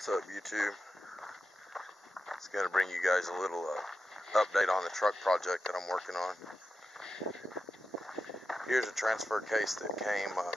What's up, YouTube? It's going to bring you guys a little uh, update on the truck project that I'm working on. Here's a transfer case that came uh,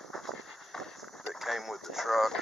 that came with the truck.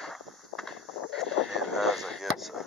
It has, I guess, uh,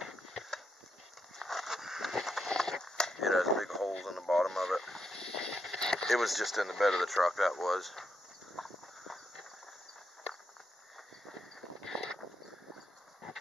it has big holes in the bottom of it. It was just in the bed of the truck. That was.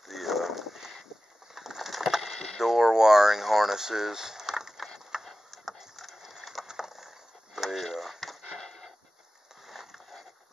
The uh, wiring harnesses. They uh,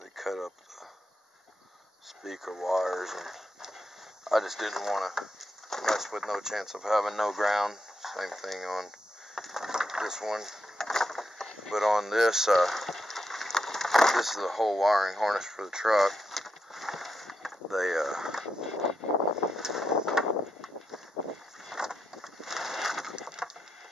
they cut up the speaker wires, and I just didn't want to mess with no chance of having no ground. Same thing on this one, but on this, uh, this is the whole wiring harness for the truck. They uh,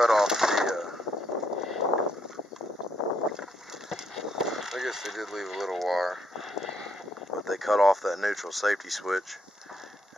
cut off the. Uh, I guess they did leave a little wire, but they cut off that neutral safety switch,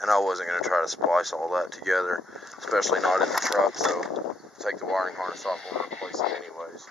and I wasn't going to try to splice all that together, especially not in the truck. So take the wiring harness off and replace it anyways.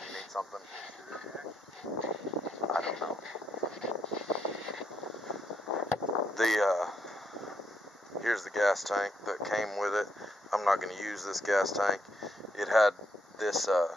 You need something? I don't know. The uh, here's the gas tank that came with it. I'm not going to use this gas tank. It had this uh,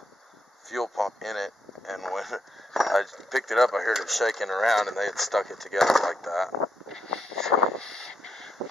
fuel pump in it, and when I picked it up, I heard it shaking around, and they had stuck it together like that. So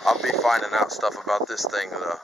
I'll be finding out stuff about this thing the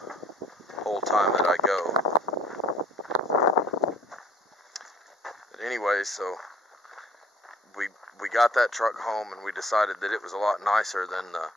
whole time that I go. But anyways, so we we got that truck home, and we decided that it was a lot nicer than the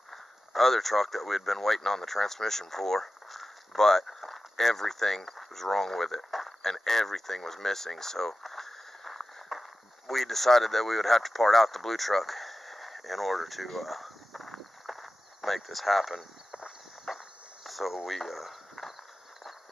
other truck that we'd been waiting on the transmission for but everything was wrong with it and everything was missing so we decided that we would have to part out the blue truck in order to uh, make this happen. So we uh,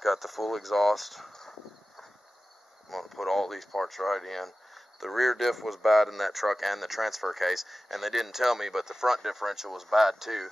got the full exhaust. I'm going to put all these parts right in. The rear diff was bad in that truck and the transfer case and they didn't tell me but the front differential was bad too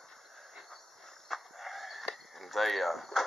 they uh,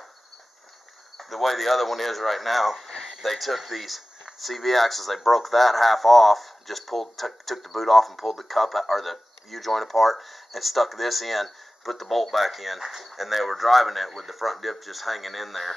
the way the other one is right now, they took these CV axles, they broke that half off, just pulled, took, the boot off and pulled the cup or the U joint apart and stuck this in, put the bolt back in, and they were driving it with the front diff just hanging in there,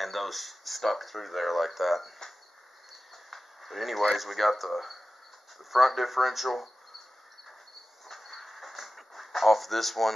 and those stuck through there like that. But anyways, we got the, the front differential off this one.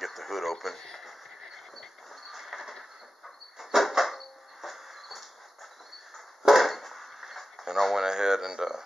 Get the hood open. I went ahead and uh,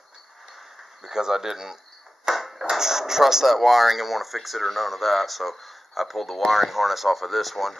because I didn't trust that wiring and want to fix it or none of that, so I pulled the wiring harness off of this one,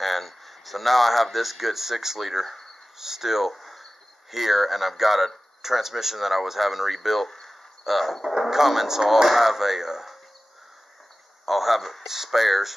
and so now I have this good six liter still here, and I've got a transmission that I was having rebuilt uh, coming, so I'll have a uh, I'll have spares,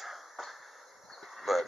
but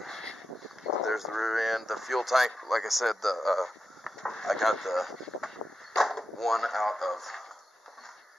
there's the rear end, the fuel tank, like I said, the uh, I got the one out of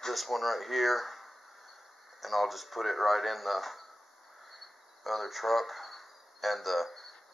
this one right here, and I'll just put it right in the other truck. And the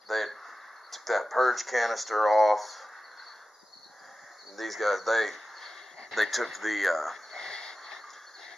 they took that purge canister off. These guys, they they took the uh,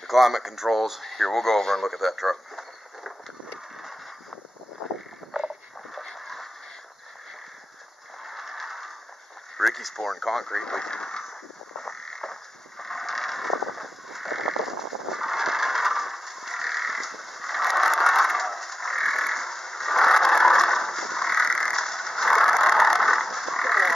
the climate controls. Here, we'll go over and look at that truck. Ricky's pouring concrete. We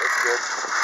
That's good.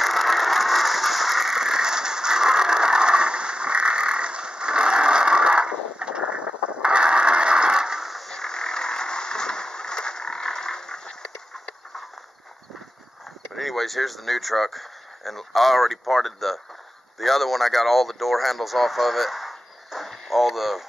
Anyways, here's the new truck, and I already parted the the other one. I got all the door handles off of it, all the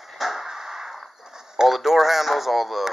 all the door handles, all the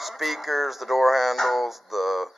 speakers, the door handles, the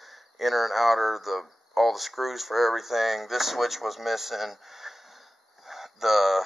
inner and outer, the all the screws for everything. This switch was missing. The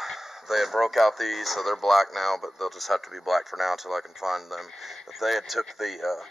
they had broke out these, so they're black now, but they'll just have to be black for now until I can find them. If they had took the uh,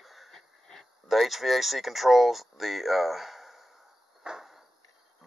the HVAC controls, the uh,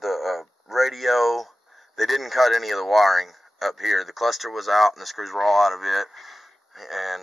the uh, radio, they didn't cut any of the wiring up here. The cluster was out and the screws were all out of it, and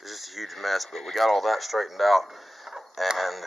it's just a huge mess. But we got all that straightened out, and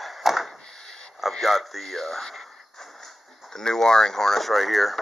I've got the uh, the new wiring harness right here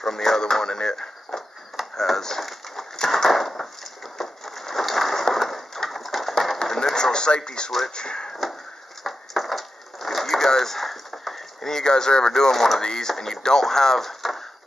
from the other one, and it has the neutral safety switch. If you guys, any of you guys are ever doing one of these and you don't have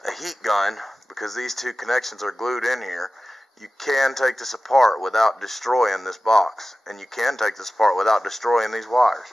a heat gun because these two connections are glued in here, you can take this apart without destroying this box. And you can take this apart without destroying these wires.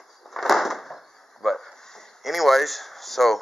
But anyways, so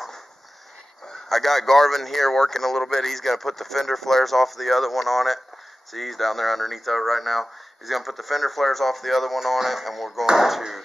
I got Garvin here working a little bit. He's going to put the fender flares off the other one on it. See, he's down there underneath it right now. He's going to put the fender flares off the other one on it, and we're going to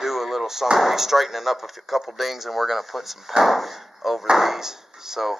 do a little something. Straightening up a couple dings, and we're going to put some paint over these. So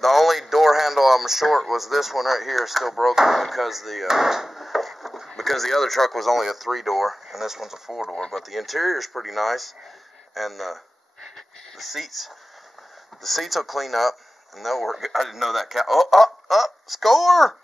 the only door handle I'm short was this one right here, still broken because the uh, because the other truck was only a three door, and this one's a four door. But the interior is pretty nice, and the the seats the seats will clean up, and they'll work. I didn't know that cat. Oh, up, up, score!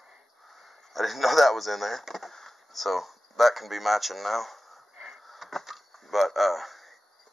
I didn't know that was in there, so that can be matching now. But uh,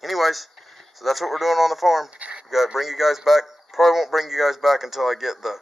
anyways, so that's what we're doing on the farm. We got to bring you guys back Probably won't bring you guys back until I get the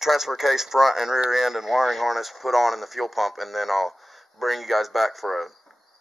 transfer case front and rear end and wiring harness put on in the fuel pump and then I'll bring you guys back for a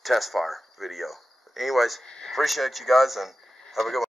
test fire video. Anyways, appreciate you guys and have a good one.